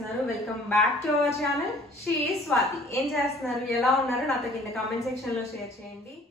Back to our channel Sri Swathi ఏం చేస్తున్నారు? ఎలా ఉన్నారు? నాతో కింద కామెంట్ సెక్షన్లో షేర్ చేయండి.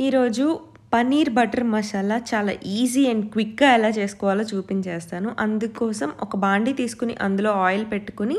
ఈరోజు పన్నీర్ బటర్ మసాలా చాలా ఈజీ అండ్ క్విక్గా ఎలా చేసుకోవాలో చూపించేస్తాను. అందుకోసం ఒక బాండి తీసుకుని అందులో ఆయిల్ పెట్టుకుని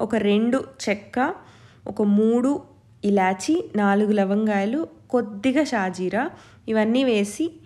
ఒక రెండు చెక్క ఒక మూడు ఇలాచి నాలుగు లవంగాయలు కొద్దిగా షాజీరా ఇవన్నీ వేసి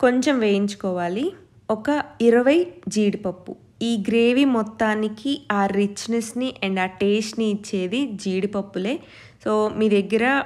కొంచెం వేయించుకోవాలి. ఒక ఇరవై జీడిపప్పు. ఈ గ్రేవీ మొత్తానికి ఆ రిచ్నెస్ని అండ్ ఆ టేస్ట్ని ఇచ్చేది జీడిపప్పులే. సో మీ దగ్గర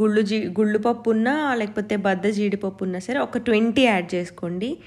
గుళ్ళు జీ గుళ్ళు పప్పు ఉన్నా లేకపోతే బద్ద జీడిపప్పు ఉన్నా సరే ఒక ట్వంటీ యాడ్ చేసుకోండి.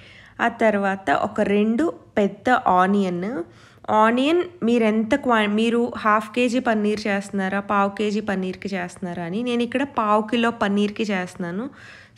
ఆ తర్వాత ఒక రెండు పెద్ద ఆనియన్. ఆనియన్ మీరు ఎంత క్వా మీరు హాఫ్ కేజీ పన్నీర్ చేస్తున్నారా పావు కేజీ పన్నీర్కి చేస్తున్నారా అని నేను ఇక్కడ పావు కిలో పన్నీర్కి చేస్తున్నాను.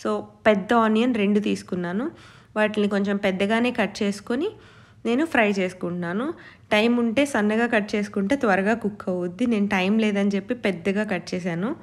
సో పెద్ద ఆనియన్ రెండు తీసుకున్నాను. వాటిని కొంచెం పెద్దగానే కట్ చేసుకొని నేను ఫ్రై చేసుకుంటున్నాను. టైం ఉంటే సన్నగా కట్ చేసుకుంటే త్వరగా కుక్ అవుద్ది. నేను టైం లేదని చెప్పి పెద్దగా కట్ చేశాను.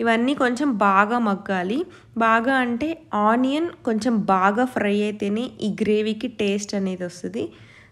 ఇవన్నీ కొంచెం బాగా మగ్గాలి. బాగా అంటే ఆనియన్ కొంచెం బాగా ఫ్రై అయితేనే ఈ గ్రేవీకి టేస్ట్ అనేది వస్తుంది.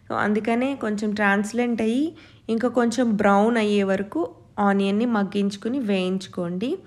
సో అందుకనే కొంచెం ట్రాన్స్లెంట్ అయ్యి ఇంకా కొంచెం బ్రౌన్ అయ్యే వరకు ఆనియన్ని మగ్గించుకుని వేయించుకోండి.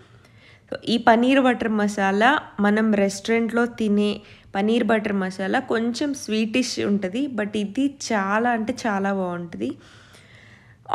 సో ఈ పన్నీర్ బటర్ మసాలా మనం రెస్టారెంట్లో తినే పన్నీర్ బటర్ మసాలా కొంచెం స్వీటిష్ ఉంటుంది బట్ ఇది చాలా అంటే చాలా బాగుంటుంది.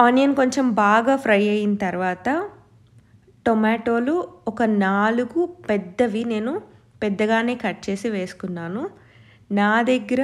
ఆనియన్ కొంచెం బాగా ఫ్రై అయిన తర్వాత టొమాటోలు ఒక నాలుగు పెద్దవి నేను పెద్దగానే కట్ చేసి వేసుకున్నాను. నా దగ్గర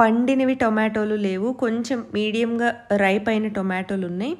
పండినవి టొమాటోలు లేవు కొంచెం మీడియంగా రైప్ అయిన టొమాటోలు ఉన్నాయి.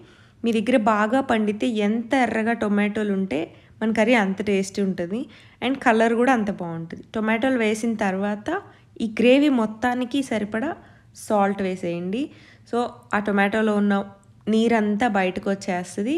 మీ దగ్గర బాగా పండితే ఎంత ఎర్రగా టొమాటోలు ఉంటే మన కర్రీ అంత టేస్టీ ఉంటుంది. అండ్ కలర్ కూడా అంత బాగుంటుంది. టొమాటోలు వేసిన తర్వాత ఈ గ్రేవీ మొత్తానికి సరిపడా సాల్ట్ వేసేయండి. సో ఆ టొమాటోలో ఉన్న నీరంతా బయటకు వచ్చేస్తుంది.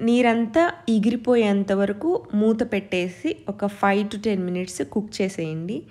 నీరంతా ఎగిరిపోయేంత వరకు మూత పెట్టేసి ఒక five to ten minutes cook చేసేయండి.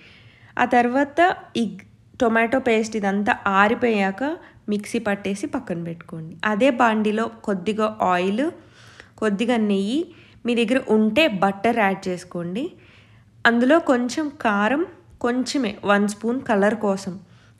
ఆ తర్వాత ఈ టొమాటో పేస్ట్ ఇదంతా ఆరిపోయాక మిక్సీ పట్టేసి పక్కన పెట్టుకోండి. అదే బాండిలో కొద్దిగా ఆయిల్ కొద్దిగా నెయ్యి మీ దగ్గర ఉంటే బట్టర్ యాడ్ చేసుకోండి. అందులో కొంచెం కారం కొంచెమే వన్ స్పూన్ కలర్ కోసం.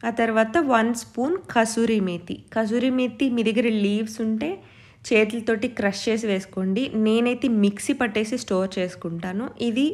ఆ తర్వాత వన్ స్పూన్ కసూరి మేతి. కసూరి మేతి మీ దగ్గర లీవ్స్ ఉంటే చేతులతోటి క్రష్ చేసి వేసుకోండి. నేనైతే మిక్సీ పట్టేసి స్టోర్ చేసుకుంటాను. ఇది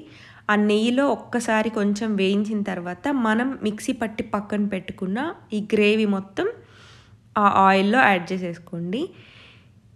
ఆ నెయ్యిలో ఒక్కసారి కొంచెం వేయించిన తర్వాత మనం మిక్సీ పట్టి పక్కన పెట్టుకున్న ఈ గ్రేవీ మొత్తం ఆ ఆయిల్లో యాడ్ చేసేసుకోండి.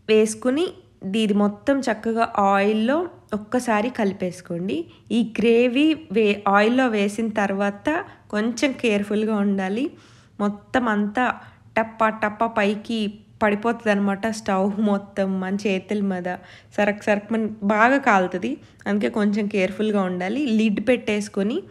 వేసుకుని ఇది మొత్తం చక్కగా ఆయిల్లో ఒక్కసారి కలిపేసుకోండి. ఈ గ్రేవీ వే ఆయిల్లో వేసిన తర్వాత కొంచెం కేర్ఫుల్గా ఉండాలి. మొత్తం అంతా టప్ప టప్ప పైకి పడిపోతుంది అనమాట స్టవ్ మొత్తం మన చేతుల మీద. సరక్ సరక్ మన బాగా కాలుతుంది. అందుకే కొంచెం కేర్ఫుల్గా ఉండాలి. లిడ్ పెట్టేసుకొని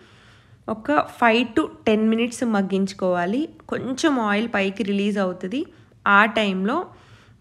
ఒక ఫైవ్ టు టెన్ మినిట్స్ మగ్గించుకోవాలి. కొంచెం ఆయిల్ పైకి రిలీజ్ అవుతుంది. ఆ టైంలో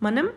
మనం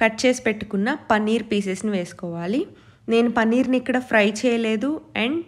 కట్ చేసి పెట్టుకున్న పన్నీర్ పీసెస్ని వేసుకోవాలి. నేను పన్నీర్ని ఇక్కడ ఫ్రై చేయలేదు అండ్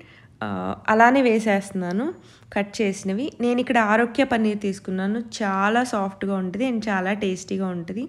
అలానే వేసేస్తున్నాను కట్ చేసినవి. నేను ఇక్కడ ఆరోగ్య పన్నీర్ తీసుకున్నాను. చాలా సాఫ్ట్గా ఉంటుంది అండ్ చాలా టేస్టీగా ఉంటుంది.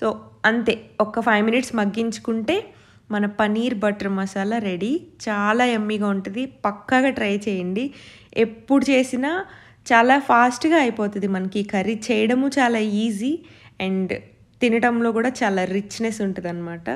సో అంతే. ఒక ఫైవ్ మినిట్స్ మగ్గించుకుంటే మన పన్నీర్ బటర్ మసాలా రెడీ. చాలా ఎమ్మీగా ఉంటుంది. పక్కాగా ట్రై చేయండి. ఎప్పుడు చేసినా చాలా ఫాస్ట్గా అయిపోతుంది మనకి. కర్రీ చేయడము చాలా ఈజీ అండ్ తినడంలో కూడా చాలా రిచ్నెస్ ఉంటుంది అనమాట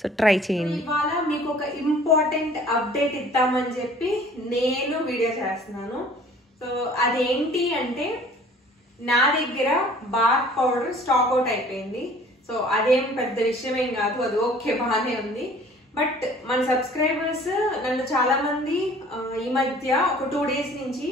సో ట్రై చేయండి. ఇవాళ మీకు ఒక ఇంపార్టెంట్ అప్డేట్ ఇద్దామని చెప్పి నేను వీడియో చేస్తున్నాను. సో అదేంటి అంటే నా దగ్గర బాత్ పౌడర్ స్టాక్ అవుట్ అయిపోయింది. సో అదేం పెద్ద విషయం ఏం కాదు అది ఓకే బాగానే ఉంది. బట్ మన సబ్స్క్రైబర్స్ నన్ను చాలా మంది ఆ, ఈ మధ్య ఒక టూ డేస్ నుంచి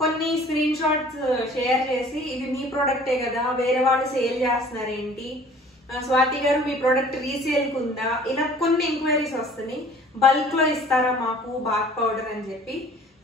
కొన్ని స్క్రీన్ షాట్స్ షేర్ చేసి ఇది మీ ప్రోడక్టే కదా వేరే వాళ్ళు సేల్ చేస్తున్నారు ఏంటి స్వాతి గారు మీ ప్రోడక్ట్ రీసేల్కి ఉందా ఇలా కొన్ని ఎంక్వైరీస్ వస్తున్నాయి. బల్క్లో ఇస్తారా మాకు బాత్ పౌడర్ అని చెప్పి.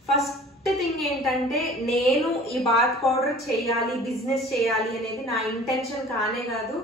ఫస్ట్ థింగ్ ఏంటంటే నేను ఈ బాత్ పౌడర్ చేయాలి బిజినెస్ చేయాలి అనేది నా ఇంటెన్షన్ కానే కాదు.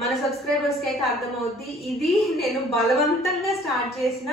మన సబ్స్క్రైబర్స్కి అయితే అర్థమవుద్ది. ఇది నేను బలవంతంగా స్టార్ట్ చేసిన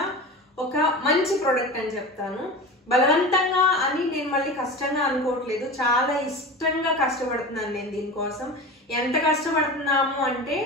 ఒక మంచి ప్రోడక్ట్ అని చెప్తాను. బలవంతంగా అని నేను మళ్ళీ కష్టంగా అనుకోవట్లేదు. చాలా ఇష్టంగా కష్టపడుతున్నాను నేను దీనికోసం. ఎంత కష్టపడుతున్నాము అంటే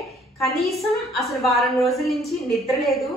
కనీసం అసలు వారం రోజుల నుంచి నిద్ర లేదు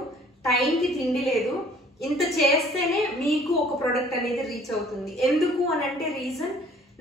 టైంకి తిండి లేదు. ఇంత చేస్తేనే మీకు ఒక ప్రోడక్ట్ అనేది రీచ్ అవుతుంది. ఎందుకు అని అంటే రీజన్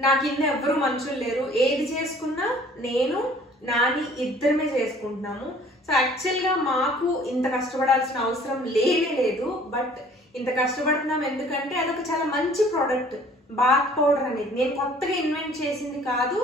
నా కింద ఎవ్వరూ మనుషులు లేరు. ఏది చేసుకున్నా నేను నాని ఇద్దరమే చేసుకుంటున్నాము. సో యాక్చువల్గా మాకు ఇంత కష్టపడాల్సిన అవసరం లేనే లేదు. బట్ ఇంత కష్టపడుతున్నాం ఎందుకంటే అదొక చాలా మంచి ప్రోడక్ట్ బాత్ పౌడర్ అనేది. నేను కొత్తగా ఇన్వెంట్ చేసింది కాదు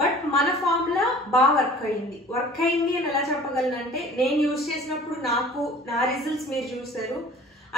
బట్ మన ఫామ్లా బాగా వర్క్ అయింది. వర్క్ అయింది అని ఎలా చెప్పగలనంటే నేను యూజ్ చేసినప్పుడు నాకు నా రిజల్ట్స్ మీరు చూసారు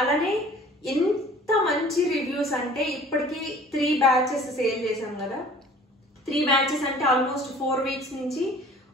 అలానే ఎంత మంచి రివ్యూస్ అంటే ఇప్పటికీ త్రీ బ్యాచెస్ సేల్ చేశాం కదా. త్రీ బ్యాచెస్ అంటే ఆల్మోస్ట్ ఫోర్ వీక్స్ నుంచి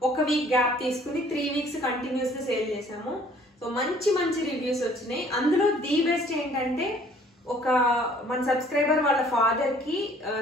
ఒక వీక్ గ్యాప్ తీసుకుని త్రీ వీక్స్ కంటిన్యూస్గా సేల్ చేసాము సో మంచి మంచి రివ్యూస్ వచ్చినాయి. అందులో ది బెస్ట్ ఏంటంటే ఒక మన సబ్స్క్రైబర్ వాళ్ళ ఫాదర్కి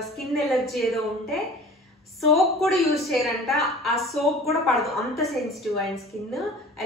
స్కిన్ ఎలర్జీ ఏదో ఉంటే సోప్ కూడా యూజ్ చేయరంట. ఆ సోప్ కూడా పడదు. అంత సెన్సిటివ్ ఆయన స్కిన్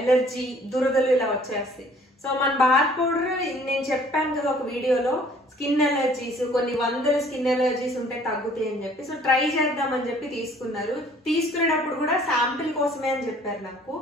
ఎలర్జీ దురదలు ఇలా వచ్చేస్తాయి. సో మన బాత్ పౌడర్ నేను చెప్పాను కదా ఒక వీడియోలో స్కిన్ ఎలర్జీస్ కొన్ని వందల స్కిన్ ఎలర్జీస్ ఉంటే తగ్గుతాయి అని చెప్పి. సో ట్రై చేద్దామని చెప్పి తీసుకున్నారు. తీసుకునేటప్పుడు కూడా శాంపిల్ కోసమే అని చెప్పారు నాకు.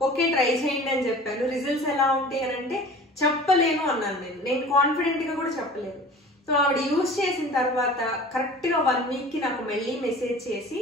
ఓకే ట్రై చేయండి అని చెప్పాను. రిజల్ట్స్ ఎలా ఉంటాయి అని అంటే చెప్పలేను అన్నాను నేను. నేను కాన్ఫిడెంట్గా కూడా చెప్పలేను సో ఆవిడ యూజ్ చేసిన తర్వాత కరెక్ట్గా వన్ వీక్కి నాకు మళ్ళీ మెసేజ్ చేసి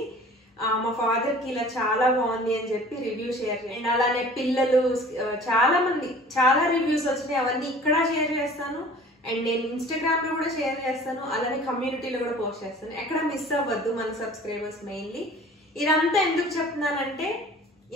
మా ఫాదర్కి ఇలా చాలా బాగుంది అని చెప్పి రివ్యూ షేర్ అండ్ అలానే పిల్లలు చాలా మంది చాలా రివ్యూస్ వచ్చినాయి. అవన్నీ ఇక్కడ షేర్ చేస్తాను. అండ్ నేను ఇన్స్టాగ్రామ్లో కూడా షేర్ చేస్తాను. అలానే కమ్యూనిటీలో కూడా పోస్ట్ చేస్తాను. ఎక్కడ మిస్ అవ్వద్దు మన సబ్స్క్రైబర్స్ మెయిన్లీ ఇదంతా ఎందుకు చెప్తున్నానంటే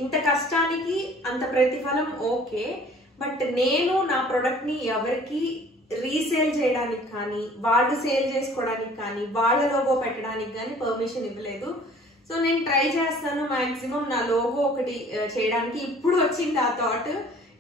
ఇంత కష్టానికి అంత ప్రతిఫలం ఓకే బట్ నేను నా ప్రొడక్ట్ని ఎవరికి రీసేల్ చేయడానికి కానీ వాళ్ళు సేల్ చేసుకోవడానికి కానీ వాళ్ళ లోగో పెట్టడానికి కానీ పర్మిషన్ ఇవ్వలేదు. సో నేను ట్రై చేస్తాను మాక్సిమం నా లోగో ఒకటి చేయడానికి. ఇప్పుడు వచ్చింది ఆ థాట్.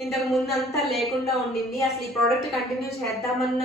ఇంతకు ముందంతా లేకుండా ఉండింది. అసలు ఈ ప్రోడక్ట్ కంటిన్యూ చేద్దామన్న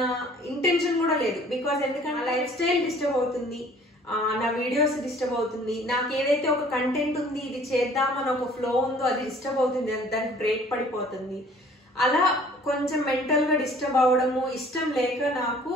ఇంటెన్షన్ కూడా లేదు. బికాస్ ఎందుకంటే లైఫ్ స్టైల్ డిస్టర్బ్ అవుతుంది. నా వీడియోస్ డిస్టర్బ్ అవుతుంది. నాకు ఏదైతే ఒక కంటెంట్ ఉంది ఇది చేద్దామని ఒక ఫ్లో ఉందో అది డిస్టర్బ్ అవుతుంది దానికి బ్రేక్ పడిపోతుంది. అలా కొంచెం మెంటల్గా డిస్టర్బ్ అవ్వడము ఇష్టం లేక నాకు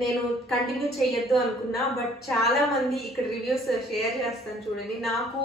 నేను కంటిన్యూ చేయొద్దు అనుకున్నా బట్ చాలా మంది ఇక్కడ రివ్యూస్ షేర్ చేస్తాను చూడండి. నాకు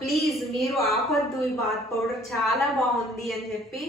ప్లీజ్ మీరు ఆపద్దు ఈ బాత్ పౌడర్ చాలా బాగుంది అని చెప్పి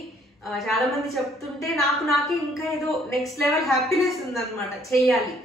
చాలా మంది చెప్తుంటే నాకు నాకే ఇంకా ఏదో నెక్స్ట్ లెవెల్ హ్యాపీనెస్ ఉందన్నమాట. చెయ్యాలి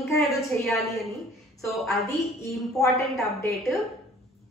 ఇంకా ఏదో చెయ్యాలి అని. సో అది ఇంపార్టెంట్ అప్డేట్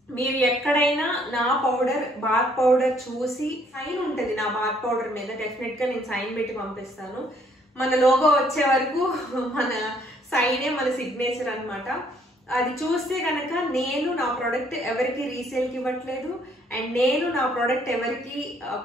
మీరు ఎక్కడైనా నా పౌడర్ బాత్ పౌడర్ చూసి సైన్ ఉంటుంది నా బాత్ పౌడర్ మీద. డెఫినెట్గా నేను సైన్ పెట్టి పంపిస్తాను. మన లోగో వచ్చే వరకు మన సైనే మన సిగ్నేచర్ అనమాట అది చూస్తే కనుక నేను నా ప్రోడక్ట్ ఎవరికి రీసేల్కి ఇవ్వట్లేదు అండ్ నేను నా ప్రోడక్ట్ ఎవరికి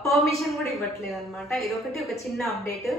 పర్మిషన్ కూడా ఇవ్వట్లేదు అనమాట ఇదొకటి ఒక చిన్న అప్డేట్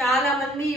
చాలా మంది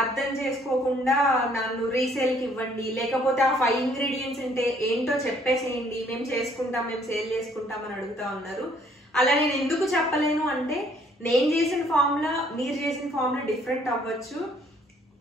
అర్థం చేసుకోకుండా నన్ను రీసేల్కి ఇవ్వండి లేకపోతే ఆ ఫైవ్ ఇంగ్రీడియంట్స్ అంటే ఏంటో చెప్పేసేయండి మేము చేసుకుంటాం మేము సేల్ చేసుకుంటాం అని అడుగుతా ఉన్నారు. అలా నేను ఎందుకు చెప్పలేను అంటే నేను చేసిన ఫామ్లో మీరు చేసిన ఫామ్లో డిఫరెంట్ అవ్వచ్చు.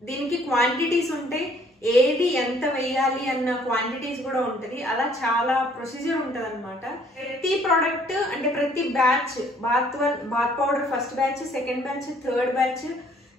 దీనికి క్వాంటిటీస్ ఉంటాయి ఏది ఎంత వేయాలి అన్న క్వాంటిటీస్ కూడా ఉంటుంది. అలా చాలా ప్రొసీజర్ ఉంటుంది అనమాట ప్రతి ప్రోడక్ట్ అంటే ప్రతి batch bath one bath powder first batch second batch third batch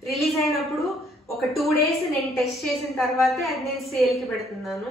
release అయినప్పుడు ఒక టూ డేస్ నేను టెస్ట్ చేసిన తర్వాతే అది నేను సేల్కి పెడుతున్నాను.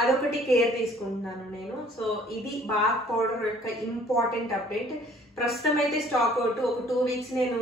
అదొకటి కేర్ తీసుకుంటున్నాను నేను. సో ఇది బాత్ పౌడర్ యొక్క ఇంపార్టెంట్ అప్డేట్ ప్రస్తుతం అయితే స్టాక్ అవుట్ ఒక టూ వీక్స్ నేను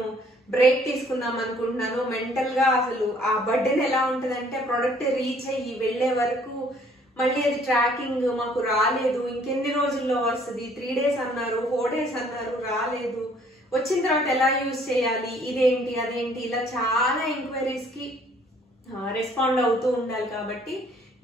బ్రేక్ తీసుకుందాం అనుకుంటున్నాను. మెంటల్గా అసలు ఆ బర్డెన్ ఎలా ఉంటుందంటే ప్రోడక్ట్ రీచ్ అయ్యి వెళ్ళే వరకు మళ్ళీ అది ట్రాకింగ్ మాకు రాలేదు. ఇంకెన్ని రోజుల్లో వస్తుంది? త్రీ డేస్ అన్నారు ఫోర్ డేస్ అన్నారు రాలేదు. వచ్చిన తర్వాత ఎలా యూజ్ చేయాలి? ఇదేంటి అదేంటి? ఇలా చాలా ఎంక్వైరీస్కి రెస్పాండ్ అవుతూ ఉండాలి కాబట్టి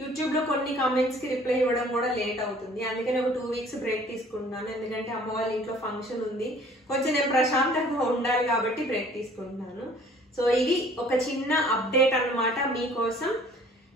యూట్యూబ్లో కొన్ని కామెంట్స్కి రిప్లై ఇవ్వడం కూడా లేట్ అవుతుంది. అందుకని ఒక టూ వీక్స్ బ్రేక్ తీసుకుంటున్నాను. ఎందుకంటే అమ్మ వాళ్ళ ఇంట్లో ఫంక్షన్ ఉంది. కొంచెం నేను ప్రశాంతంగా ఉండాలి కాబట్టి బ్రేక్ తీసుకుంటున్నాను. సో ఇది ఒక చిన్న అప్డేట్ అన్నమాట మీకోసం.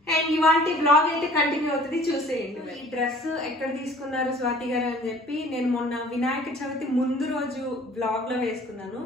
అండ్ ఇవాళ బ్లాగ్ అయితే కంటిన్యూ అవుతుంది. చూసేయండి. ఈ డ్రెస్ ఎక్కడ తీసుకున్నారు స్వాతి గారు అని చెప్పి నేను మొన్న వినాయక చవితి ముందు రోజు బ్లాగ్లో వేసుకున్నాను.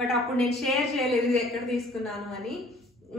బట్ అప్పుడు నేను షేర్ చేయలేదు ఇది ఎక్కడ తీసుకున్నాను అని.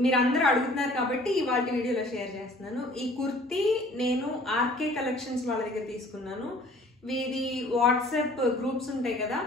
మీరు అందరూ అడుగుతున్నారు కాబట్టి ఇవాళ వీడియోలో షేర్ చేస్తున్నాను. ఈ కుర్తీ నేను ఆర్కే కలెక్షన్స్ వాళ్ళ దగ్గర తీసుకున్నాను. వీది వాట్సాప్ గ్రూప్స్ ఉంటాయి కదా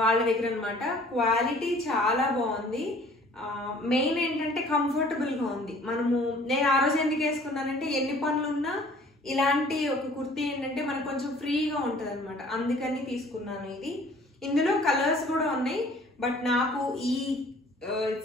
వాళ్ళ దగ్గర అనమాట క్వాలిటీ చాలా బాగుంది. మెయిన్ ఏంటంటే కంఫర్టబుల్గా ఉంది. మనము నేను ఆ రోజు ఎందుకు వేసుకున్నానంటే ఎన్ని పనులు ఉన్నా ఇలాంటి ఒక కుర్తీ ఏంటంటే మనకు కొంచెం ఫ్రీగా ఉంటుంది అనమాట అందుకని తీసుకున్నాను ఇది. ఇందులో కలర్స్ కూడా ఉన్నాయి బట్ నాకు ఈ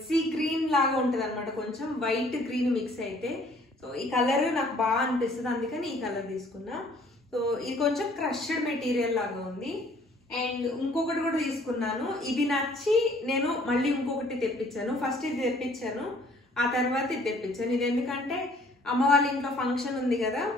సీ గ్రీన్ లాగా ఉంటుంది అనమాట కొంచెం. వైట్ గ్రీన్ మిక్స్ అయితే. సో ఈ కలర్ నాకు బాగా అనిపిస్తుంది. అందుకని ఈ కలర్ తీసుకున్నా. సో ఇది కొంచెం క్రష్డ్ మెటీరియల్ లాగా ఉంది. అండ్ ఇంకొకటి కూడా తీసుకున్నాను. ఇది నచ్చి నేను మళ్ళీ ఇంకొకటి తెప్పించాను. ఫస్ట్ ఇది తెప్పించాను. ఆ తర్వాత ఇది తెప్పించాను. ఇది ఎందుకంటే అమ్మ వాళ్ళ ఇంట్లో ఫంక్షన్ ఉంది కదా.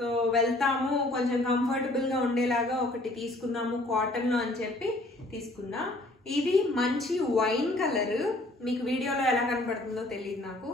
సో వెళ్తాము. కొంచెం కంఫర్టబుల్గా ఉండేలాగా ఒకటి తీసుకున్నాము కాటన్లో అని చెప్పి తీసుకున్నా. ఇది మంచి వైన్ కలర్. మీకు వీడియోలో ఎలా కనపడుతుందో తెలియదు నాకు.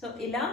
సో ఇలా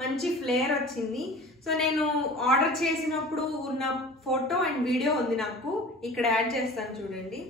మంచి ఫ్లేర్ వచ్చింది. సో నేను ఆర్డర్ చేసినప్పుడు ఉన్న ఫోటో అండ్ వీడియో ఉంది నాకు. ఇక్కడ యాడ్ చేస్తాను చూడండి.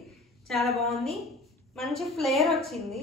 చాలా బాగుంది. మంచి ఫ్లేర్ వచ్చింది.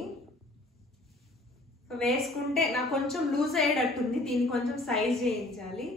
వేసుకుంటే నాకు కొంచెం లూజ్ అయ్యేటట్టుంది దీన్ని కొంచెం సైజ్ చేయించాలి.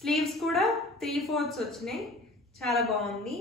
స్లీవ్స్ కూడా త్రీ ఫోర్త్స్ వచ్చినాయి. చాలా బాగుంది.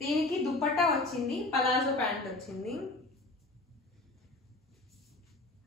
దీనికి దుప్పట్టా వచ్చింది. పలాజో ప్యాంట్ వచ్చింది.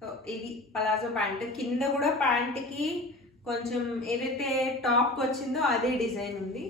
ఇది పలాజో ప్యాంట్ కింద కూడా ప్యాంట్కి కొంచెం ఏదైతే టాప్కి వచ్చిందో అదే డిజైన్ ఉంది.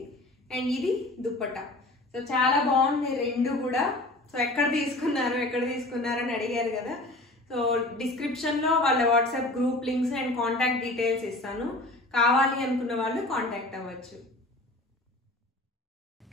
అండ్ ఇది దుప్పట. సో చాలా బాగుంది. రెండు కూడా. సో ఎక్కడ తీసుకున్నారు ఎక్కడ తీసుకున్నారు అని అడిగారు కదా. సో డిస్క్రిప్షన్లో వాళ్ళ WhatsApp group links and contact details ఇస్తాను. కావాలి అనుకున్న వాళ్ళు కాంటాక్ట్ అవ్వచ్చు.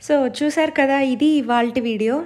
సో చూసారు కదా ఇది వాళ్ళ వీడియో.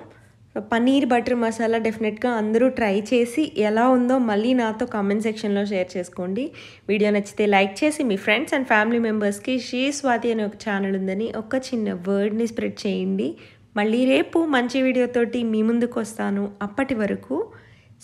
పన్నీర్ బటర్ మసాలా డెఫినెట్గా అందరూ ట్రై చేసి ఎలా ఉందో మళ్ళీ నాతో కామెంట్ సెక్షన్లో షేర్ చేసుకోండి. వీడియో నచ్చితే లైక్ చేసి మీ ఫ్రెండ్స్ అండ్ ఫ్యామిలీ మెంబర్స్కి షీ స్వాతి అనే ఒక ఛానల్ ఉందని ఒక చిన్న వర్డ్ని స్ప్రెడ్ చేయండి. మళ్ళీ రేపు మంచి వీడియోతోటి మీ ముందుకు వస్తాను. అప్పటి వరకు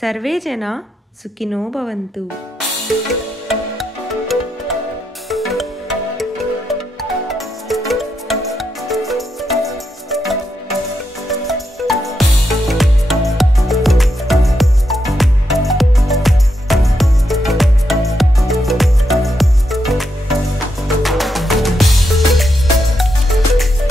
సర్వే జన సుఖినో భవంతు.